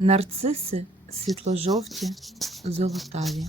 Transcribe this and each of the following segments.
Нарциси світло-жовті, золотаві,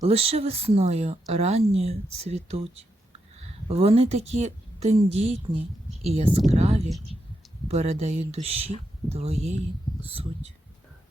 лише весною ранньою цвітуть. Вони такі тендітні і яскраві, передають душі твоєї суть.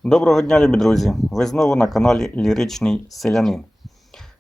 Доброго дня, любі друзі! Ви знову на каналі Ліричний Селянин.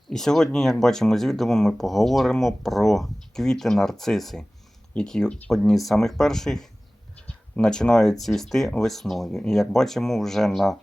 І сьогодні, як бачимо з відео, ми поговоримо про квіти нарциси, які одні з самих перших починають цвісти весною. І як бачимо, вже на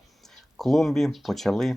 клумбі почали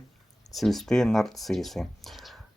цвісти нарциси.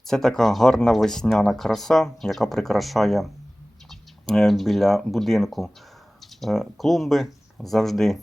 Це така гарна весняна краса, яка прикрашає е, біля будинку е, клумби завжди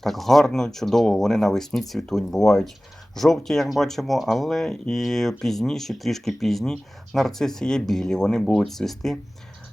так гарно, чудово вони навесні цвітуть. Бувають жовті, як бачимо, але і пізніші, трішки пізні нарциси є білі. Вони будуть цвісти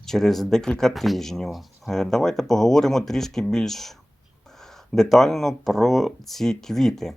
через декілька тижнів. Е, Давайте поговоримо трішки більш детально про ці квіти.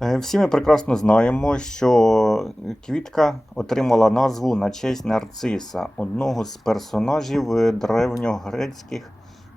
Е, Всі ми прекрасно знаємо, що квітка отримала назву на честь нарциса, одного з персонажів е, древньогрецьких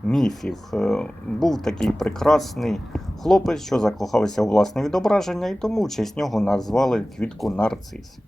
міфів. Був такий прекрасний хлопець, що закохався у власне відображення, і тому в честь нього назвали квітку нарцис.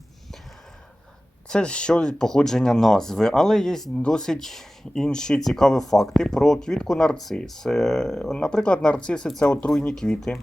Це щось походження назви, але є досить інші цікаві факти про квітку нарцис. Е, Наприклад, нарциси це отруйні квіти,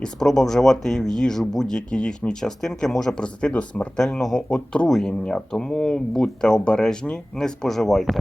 і спроба вживати в їжу будь-які їхні частинки може призвести до смертельного отруєння. Тому будьте обережні, не споживайте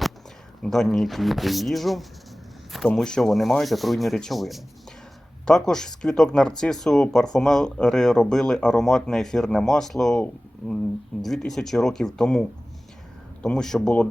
дані квіти їжу, тому що вони мають отруйні речовини. Також з квіток нарцису парфумери робили ароматне ефірне масло 2000 років тому. Тому що, було,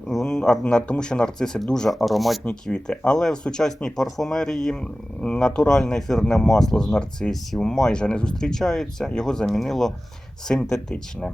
тому що нарциси дуже ароматні квіти. Але в сучасній парфумерії натуральне ефірне масло з нарцисів майже не зустрічається, його замінило синтетичне.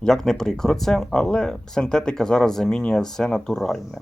Як не прикро це, але синтетика зараз замінює все натуральне.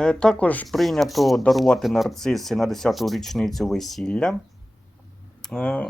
Е, Також прийнято дарувати нарциси на 10-ту річницю весілля. Е,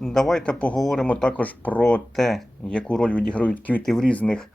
Давайте поговоримо також про те, яку роль відіграють квіти в різних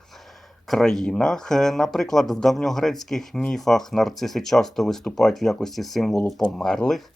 країнах. Е, Наприклад, в давньогрецьких міфах нарциси часто виступають в якості символу померлих.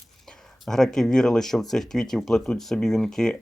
Греки вірили, що в цих квітів плетуть собі вінки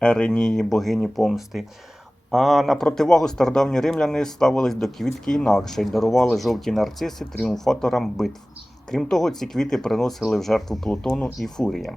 Еренії, богині помсти. А на противагу стародавні римляни ставились до квітки інакше й дарували жовті нарциси тріумфаторам битв. Крім того, ці квіти приносили в жертву Плутону і фуріям.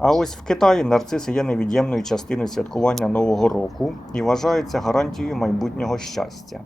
А ось в Китаї нарциси є невід'ємною частиною святкування Нового року і вважаються гарантією майбутнього щастя.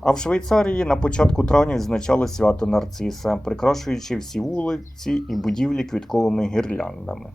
А в Швейцарії на початку травня відзначали свято нарциса, прикрашуючи всі вулиці і будівлі квітковими гірляндами.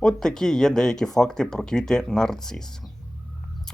От такі є деякі факти про квіти нарцис.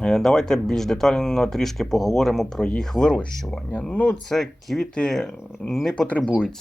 Е, Давайте більш детально трішки поговоримо про їх вирощування. Ну, це квіти не потребують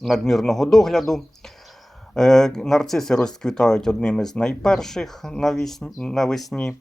надмірного догляду. Е, Нарциси розквітають одними з найперших навесні.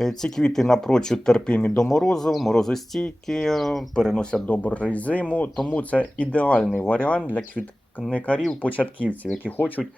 Е, Ці квіти напрочуд терпимі до морозу, морозостійкі, переносять добре зиму, тому це ідеальний варіант для квітникарів-початківців, які хочуть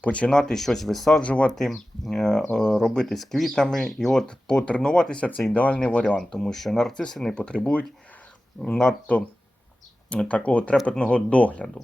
починати щось висаджувати, е, е, робити з квітами. І от потренуватися це ідеальний варіант, тому що нарциси не потребують надто такого трепетного догляду.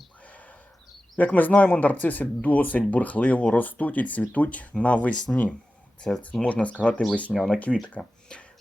Як ми знаємо, нарциси досить бурхливо ростуть і цвітуть навесні. Це можна сказати весняна квітка.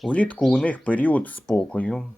Влітку у них період спокою.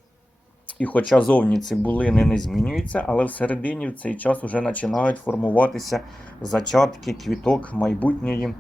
І хоча зовні цибулини не змінюються, але всередині в цей час вже починають формуватися зачатки квіток майбутньої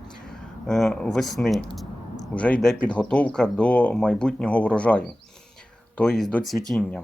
е, весни. Вже йде підготовка до майбутнього врожаю, тобто до цвітіння.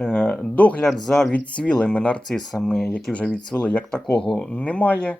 Е, Догляд за відцвілими нарцисами, які вже відцвіли, як такого немає.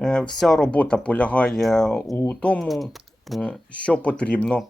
Е, Вся робота полягає у тому, що потрібно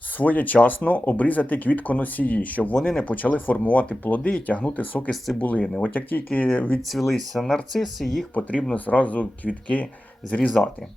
своєчасно обрізати квітконосії, щоб вони не почали формувати плоди і тягнути соки з цибулини. От як тільки відцвілися нарциси, їх потрібно зразу квітки зрізати.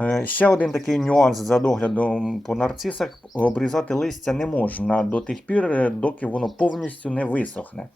Е, Ще один такий нюанс за доглядом по нарцисах: обрізати листя не можна до тих пір, е, доки воно повністю не висохне.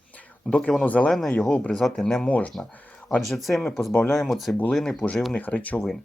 Доки воно зелене, його обрізати не можна. Адже цим ми позбавляємо цибулини поживних речовин.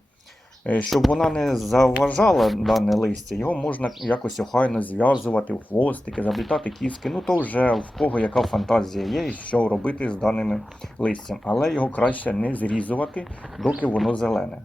Е, Щоб вона не заважала дане листя, його можна якось охайно зв'язувати в хвостики, заплітати кіски. Ну то вже в кого яка фантазія є, і що робити з даними листям. Але його краще не зрізувати, доки воно зелене.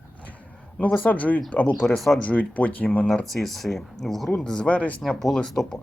Ну, висаджують або пересаджують потім нарциси в ґрунт з вересня по листопад.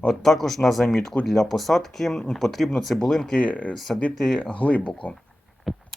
От також на замітку для посадки потрібно цибулинки садити глибоко,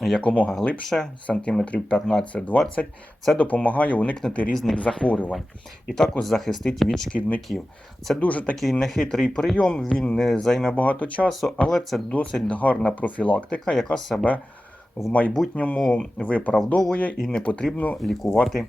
якомога глибше, сантиметрів 15-20. Це допомагає уникнути різних захворювань і також захистить від шкідників. Це дуже такий нехитрий прийом, він не займе багато часу, але це досить гарна профілактика, яка себе в майбутньому виправдовує і не потрібно лікувати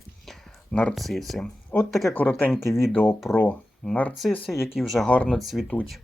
нарциси. От таке коротеньке відео про нарциси, які вже гарно цвітуть.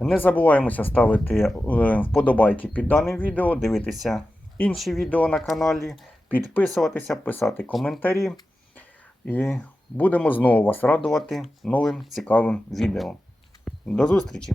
Не забуваємося ставити е, вподобайки під даним відео, дивитися інші відео на каналі, підписуватися, писати коментарі. І будемо знову вас радувати новим цікавим відео. До зустрічі!